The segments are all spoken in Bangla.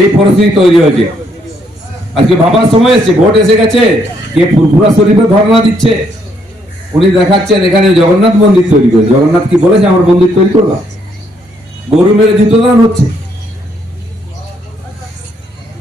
সেই পরিস্থিতি তৈরি হয়েছে। আজকে ভাবার সময় এসছে, ভোট এসে গেছে, কে ফুরফুরা শরীফে ধর্ণা দিচ্ছে। উনি দেখাচ্ছেন এখানে জগন্নাথ মন্দির তৈরি করে। জগন্নাথ কি বলেছে, আমার মন্দির তৈরি করবা? গরু মেরে জুতো দান হচ্ছে।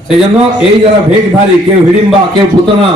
সেই জন্য এই যারা ভেগধারী কেউ হিড়িম্বা, কেউ পুতনা,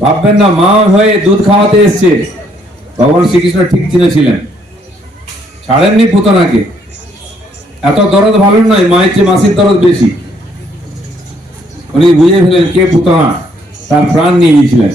ভাববেন না, মা হয়ে দুধ খাওয়াতে এসছে। ভগবান শ্রীকৃষ্ণ ঠিক চিনেছিলেন। ছাড়েননি পুতনাকে। এত দরদ ভালো নয়, মায়ের চেয়ে মাসির দরদ বেশি। উনি বুঝে ফেলেন কে পুতনা, তার প্রাণ নিয়ে গিয়েছিলেন।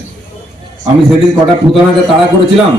আমি সেদিন কটা পুতনাকে তাড়া করেছিলাম,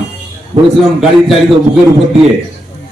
বলেছিলাম, গাড়ি চালিত বুকের উপর দিয়ে।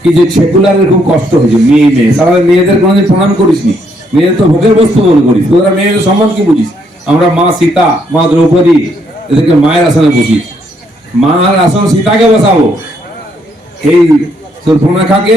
কি যে সেকুলারের খুব কষ্ট হয়েছে, মেয়ে মেয়ে। সারা মেয়েদের কোনোদিন প্রণাম করিসনি। মেয়েদের তো ভোগের বস্তু মনে করিস। তোরা মেয়েদের সম্মান কি বুঝিস? আমরা মা সীতা, মা দ্রৌপদী, এদেরকে মায়ের আসনে বসি। মার আসন সীতাকে বসাবো। এই সুর্পনাখাকে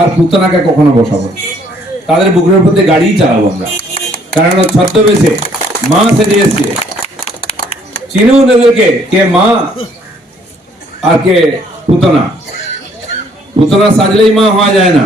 আর পুতনাকে কখনো বসাবো তাদের বুকের দিয়ে গাড়িই চালাবো আমরা। কারণ ছদ্মবেশে মা সেজে এসছে। চিনুন এদেরকে কে মা আর কে পুতনা। পুতনা সাজলেই মা হওয়া যায় না।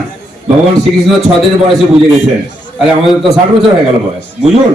ভগবান শ্রীকৃষ্ণ ছ দিন বয়সে বুঝে গেছেন। আরে আমাদের তো ষাট বছর হয়ে গেল বয়স। বুঝুন?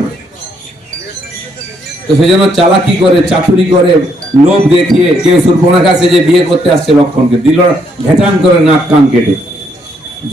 তো সেই জন্য চালাকি করে, চাতুরি করে, লোভ দেখিয়ে কেউ সুর্পনার কাছে যে বিয়ে করতে আসছে লক্ষণকে। দিল ঘেটান করে নাক কান কেটে।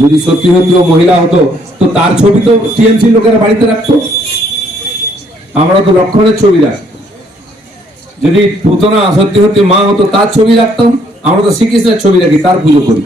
যদি সত্যি সত্যি ও মহিলা হতো, তো তার ছবি তো টিএমসি লোকেরা বাড়িতে রাখতো? আমরা তো লক্ষণের ছবি রাখতাম যদি পুতনা সত্যি সত্যি মা হতো, তার ছবি রাখতাম? আমরা তো শ্রীকৃষ্ণের ছবি রাখি, তার পুজো করি।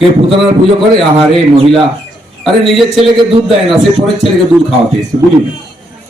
কে পুতনার পুজো করে? আহারে মহিলা। আরে নিজের ছেলেকে দুধ দেয় না, সে পরের ছেলেকে দুধ খাওয়াতে এসছে বুঝুন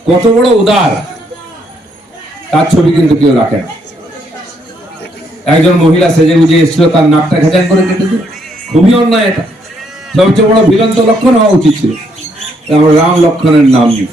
কত বড় উদার। তার ছবি কিন্তু কেউ রাখে না। একজন মহিলা সেজে গুজে এসেছিল, তার নাকটা ঘেঁচান করে কেটেছে খুবই অন্যায় এটা। সবচেয়ে বড় ভিলন্ত লক্ষণ হওয়া উচিত ছিল। আমরা রাম লক্ষণের নাম নিই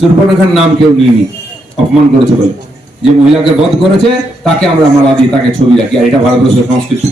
সুর্পনেখার নাম কেউ নিইনি অপমান করেছে বলে। যে মহিলাকে বধ করেছে, তাকে আমরা মালা দিই তাকে ছবি রাখি। আর এটা ভারতবর্ষের সংস্কৃতি।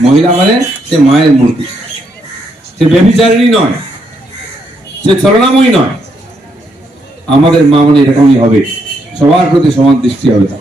মহিলা মানে সে মায়ের মূর্তি। সে বেবিচারিণী নয়। সে ছলনাময়ী নয়। আমাদের মা মানে এরকমই হবে। সবার প্রতি সমান দৃষ্টি হবে তার।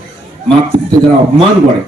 মাতৃত্বে যারা অপমান করে,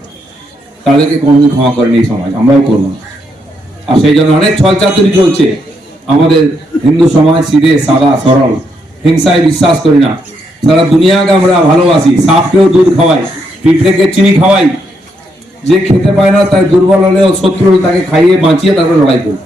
তাদেরকে কোনোদিন ক্ষমা করেনি এই সমাজ। আমরাও করব না। আর সেই জন্য অনেক ছল চাতুরি চলছে। আমাদের হিন্দু সমাজ সিধে সাদা সরল। হিংসায় বিশ্বাস করি না। সারা দুনিয়াকে আমরা ভালোবাসি, সাপকেও দুধ খাওয়াই, পিঁপড়েকে চিনি খাওয়াই। যে খেতে পায় না, তার দুর্বল হলেও শত্রু তাকে খাইয়ে বাঁচিয়ে তারপরে লড়াই করবে।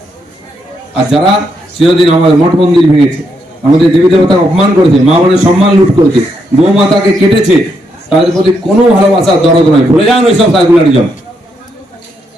আর যারা চিরদিন আমাদের মঠ মন্দির ভেঙেছে, আমাদের দেবী দেবতাকে অপমান করেছে, মা বোনের সম্মান লুট করেছে গৌ মাতাকে কেটেছে, তাদের প্রতি কোনো ভালোবাসার দরদ নয় ভুলে যান ওইসব সার্কুলারিজম।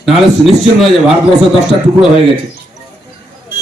নাহলে নিশ্চিন্ন হয়ে যাবে। ভারতবর্ষ দশটা টুকরো হয়ে গেছে।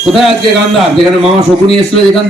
কোথায় আজকে গান্ধার? যেখানে মামা শকুনি এসেছিল, যেখান